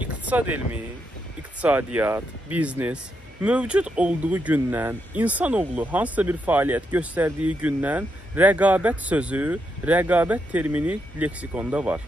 İqtisad elmi, iqtisadiyyat, biznes mövcud olduğu gündən insanoğlu hansısa bir fəaliyyət göstərdiyi gündən rəqabət sözü, rəqabət termini leksikonda var.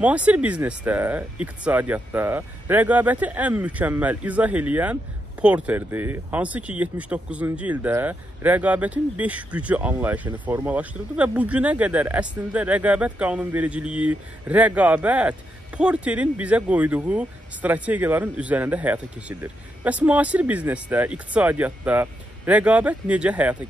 Müasir biznesdə, iqtisadiyyatda rəqabəti ən mükəmməl izah eləyən Porterdir, hansı ki 79-cu ildə rəqabətin 5 gücü anlayışını formalaşdırdı və bu günə qədər əslində rəqabət qanunvericiliyi, rəqabət Porterin bizə qoyduğu strategiyaların üzərində həyata keçirilir. Bəs müasir biznesdə, iqtisadiyyatda rəqabət necə həyata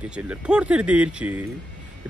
keçirilir? Porter deyir ki,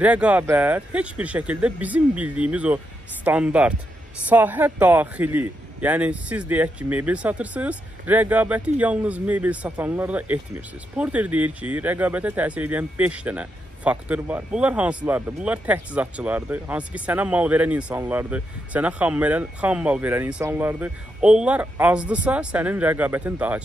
rəqabət heç bir şəkildə bizim bildiyimiz o standart, sahə daxili Yəni siz deyək ki, mebel satırsınız, rəqabəti yalnız mebel satanlarla etmirsiniz. Porter deyir ki, rəqabətə təsir edən 5 dənə faktor var. Bunlar hansılardır? Bunlar təchizatçılardır, hansı ki sənə mal verən insanlardır, sənə xam verən, xam mal verən insanlardır. Onlar azdısa sənin rəqabətin daha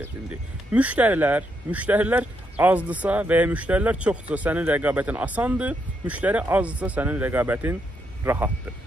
çətindir. Müştərilər, müştərilər azdısa və ya müştərilər çoxdursa sənin rəqabətin asandır, müştəri azdısa sənin rəqabətin rahatdır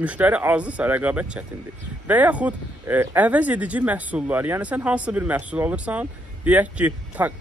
müştəri azdırsa rəqabət çətindir. Və yaxud e, əvəz edici məhsullar, yəni sən hansısa bir məhsul alırsan, deyək ki,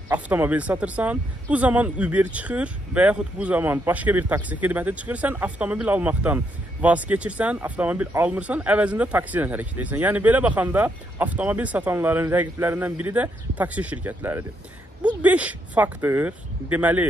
avtomobil satırsan, bu zaman Uber çıxır və yaxud bu zaman başqa bir taksi xidməti çıxır, sən avtomobil almaqdan vaz keçirsən, avtomobil almırsan, əvəzində taksi ilə hərəkət edirsən. Yəni belə baxanda avtomobil satanların rəqiblərindən biri də taksi şirkətləridir. Bu 5 faktor, deməli,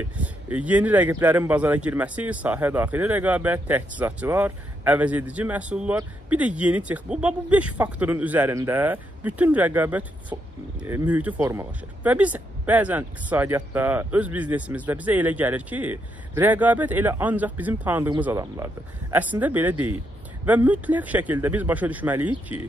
e, yeni rəqiblərin bazara girməsi, sahə daxili rəqabət, təchizatçılar, əvəz edici məhsullar, bir də yeni texnologiya. Bu bu 5 faktorun üzərində bütün rəqabət e, mühiti formalaşır. Və biz bəzən iqtisadiyyatda, öz biznesimizdə bizə elə gəlir ki, rəqabət elə ancaq bizim tanıdığımız adamlardır. Əslində belə deyil. Və mütləq şəkildə biz başa düşməliyik ki,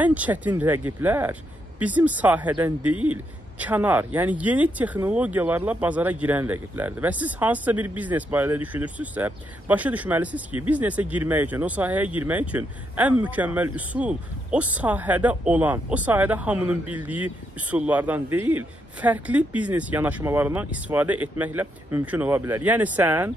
ən çətin rəqiblər bizim sahədən deyil, kənar, yəni yeni texnologiyalarla bazara girən rəqiblərdir. Və siz hansısa bir biznes barədə düşünürsünüzsə, başa düşməlisiniz ki, biznesə girmək üçün, o sahəyə girmək üçün ən mükəmməl üsul o sahədə olan, o sahədə hamının bildiyi üsullardan deyil, fərqli biznes yanaşmalarından istifadə etməklə mümkün ola bilər. Yəni sən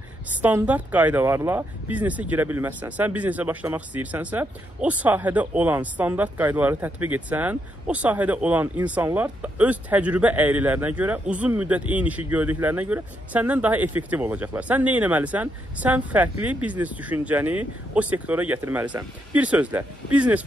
standart qaydalarla biznesə girə bilməzsən. Sən biznesə başlamaq istəyirsənsə, o sahədə olan standart qaydaları tətbiq etsən, o sahədə olan insanlar öz təcrübə əyrilərinə görə, uzun müddət eyni işi gördüklərinə görə səndən daha effektiv olacaqlar. Sən nə etməlisən? Sən fərqli biznes düşüncəni o sektora gətirməlisən. Bir sözlə, biznes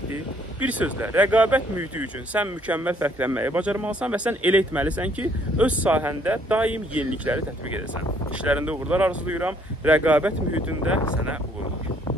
fərqlənməkdir. Bir sözlə, rəqabət mühiti üçün sən mükəmməl fərqlənməyi bacarmalısan və sən elə etməlisən ki, öz sahəndə daim yenilikləri tətbiq edəsən. İşlərində uğurlar arzulayıram. Rəqabət mühitində sənə uğurlar.